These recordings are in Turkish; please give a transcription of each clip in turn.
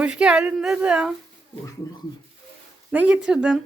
Hoş geldin dede. Hoş bulduk kızım. Ne getirdin?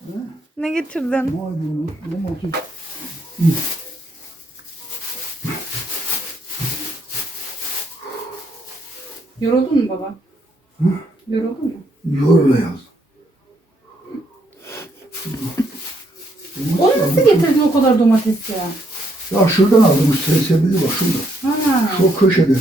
Ne? Ne getirdin? Maydanoz, domates. Yoruldun mu baba? Yoruldun mu? Yorla yaz. Onu nasıl getirdin o kadar domates ya? Ya şuradan aldım sebzeli bak şurada. Ha, Şu köşede.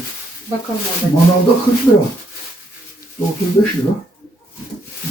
bakalım orada. Manavda 40 lira. 35 lira.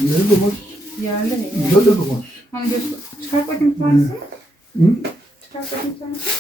Yeni domates. Yerli mi? Güzel de domates. Hani göster. Çıkart bakayım bir tanesini. Hı? Çıkart bakayım bir tanesini.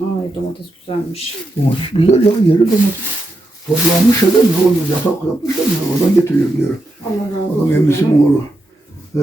Ay domates güzelmiş. Domates güzel ya yeri domates. Toplanmış adam ya. Onu yatak yapmışlar ya. Oradan getiriyor diyor. Allah razı Adam olsun. emmisi mi oğlu. Ee,